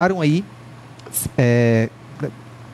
dispararam aí é,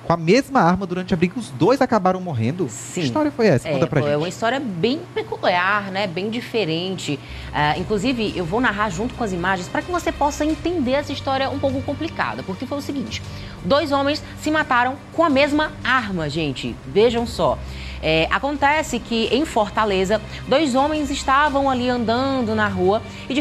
com a mesma arma durante a briga. Os dois acabaram morrendo. Sim. Que história foi essa? É, Conta pra pô, gente. é uma história bem peculiar, né? Bem diferente. Ah, inclusive, eu vou narrar junto com as imagens para que você possa entender essa história um pouco complicada. Porque foi o seguinte: dois homens se mataram com a mesma arma, gente. Vejam só. É, acontece que em Fortaleza, dois homens estavam ali andando na rua e de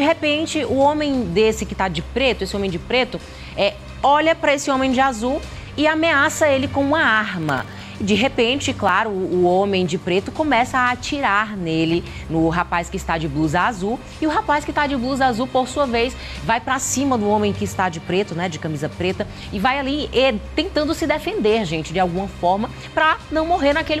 repente o homem desse que está de preto, esse homem de preto, é, olha para esse homem de azul e ameaça ele com uma arma. De repente, claro, o homem de preto começa a atirar nele, no rapaz que está de blusa azul, e o rapaz que está de blusa azul, por sua vez, vai para cima do homem que está de preto, né, de camisa preta, e vai ali eh, tentando se defender, gente, de alguma forma, para não morrer naquele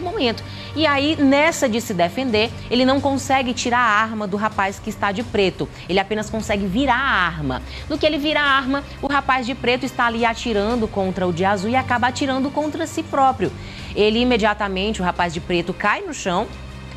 momento. E aí, nessa de se defender, ele não consegue tirar a arma do rapaz que está de preto. Ele apenas consegue virar a arma. No que ele vira a arma, o rapaz de preto está ali atirando contra o de azul e acaba atirando contra si próprio. Ele imediatamente, o rapaz de preto, cai no chão.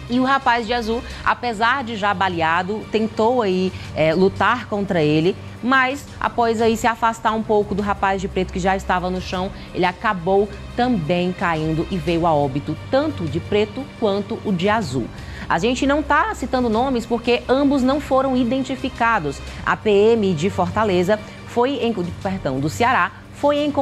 E o rapaz de azul, apesar de já baleado, tentou aí é, lutar contra ele, mas após aí se afastar um pouco do rapaz de preto que já estava no chão, ele acabou também caindo e veio a óbito, tanto de preto quanto o de azul. A gente não está citando nomes porque ambos não foram identificados. A PM de Fortaleza foi em, perdão, do Ceará foi, em,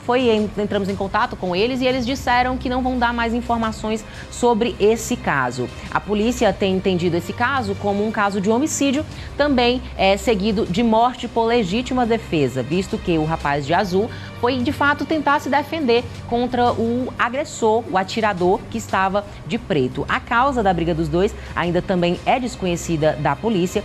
foi em, entramos em contato com eles e eles disseram que não vão dar mais informações sobre esse caso. A polícia tem entendido esse caso como um caso de homicídio, também é seguido de morte por legítima defesa, visto que o rapaz de azul foi de fato tentar se defender contra o agressor, o atirador que estava de preto. A causa da briga dos dois ainda também é desconhecida da polícia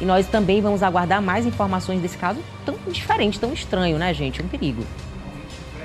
e nós também vamos aguardar mais informações desse caso tão diferente, tão estranho, né, gente? Um perigo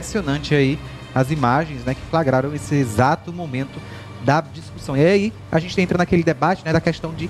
impressionante aí as imagens né, que flagraram esse exato momento da discussão. E aí a gente entra naquele debate né, da questão de,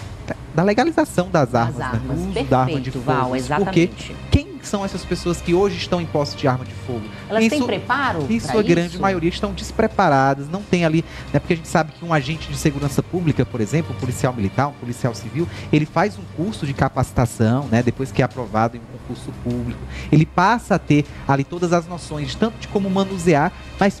da legalização das armas, armas. né, do uso Perfeito, da arma de fogo. Val, exatamente. Porque quem são essas pessoas que hoje estão em posse de arma de fogo? Elas em têm preparo? Em sua grande isso? maioria estão despreparadas, não tem ali, né, porque a gente sabe que um agente de segurança pública, por exemplo, um policial militar, um policial civil, ele faz um curso de capacitação, né, depois que é aprovado em um concurso público, ele passa a ter ali todas as noções, tanto de como manusear, mas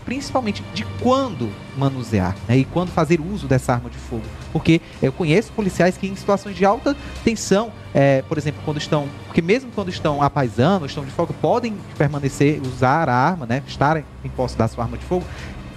principalmente de quando manusear, né, e quando fazer uso dessa arma de fogo, porque eu conheço policiais que em situações de alta tensão, é, por exemplo, quando estão, porque mesmo quando estão apaisando, estão de folga, podem permanecer, usar a arma, né, estarem em posse da sua arma de fogo,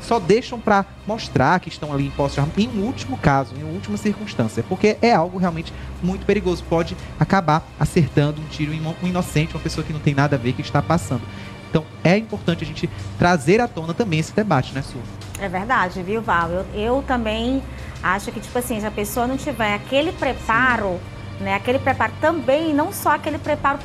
só deixam para mostrar que estão ali em posse de arma em último caso, em última circunstância, porque é algo realmente muito perigoso, pode acabar acertando um tiro em um inocente, uma pessoa que não tem nada a ver que está passando. Então é importante a gente trazer à tona também esse debate, né, Su? É verdade, viu, Val? Eu, eu também acho que, tipo assim, se a pessoa não tiver aquele preparo, né? Aquele preparo também, não só aquele preparo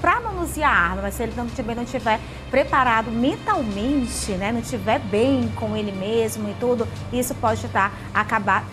para manusear a arma, mas se ele não, também não tiver preparado mentalmente, né? Não tiver bem com ele mesmo e tudo, isso pode estar acabar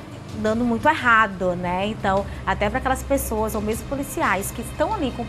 dando muito errado, né? Então, até para aquelas pessoas, ou mesmo policiais, que estão ali com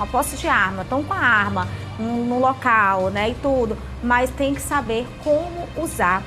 a, posse de arma, estão com a arma no, no local, né? E tudo, mas tem que saber como usar.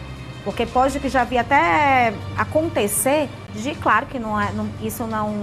Porque pode que já vi até acontecer de, claro que não é, não- isso não,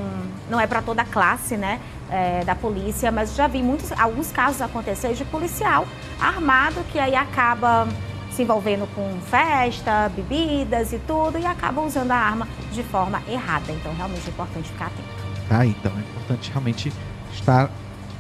não é para toda a classe, né? é, da polícia, mas já vi muitos, alguns casos acontecer de policial armado que aí acaba se envolvendo com festa, bebidas e tudo e acaba usando a arma de forma errada. Então, realmente é importante ficar atento. Tá, então é importante realmente estar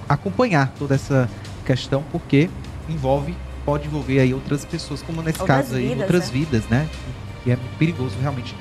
acompanhar toda essa questão porque envolve pode envolver aí outras pessoas, como nesse Outras caso aí, vidas, outras né? vidas, né? E é perigoso realmente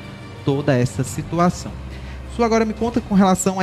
toda essa situação. Su agora me conta com relação a